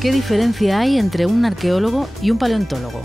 ¿Qué diferencia hay entre un arqueólogo y un paleontólogo?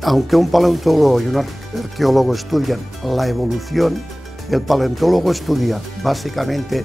Aunque un paleontólogo y un arqueólogo estudian la evolución, el paleontólogo estudia básicamente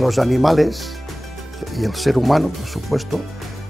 los animales y el ser humano, por supuesto,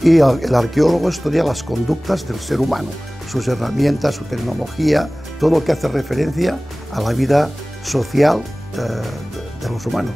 y el arqueólogo estudia las conductas del ser humano, sus herramientas, su tecnología, todo lo que hace referencia a la vida social eh, de los humanos.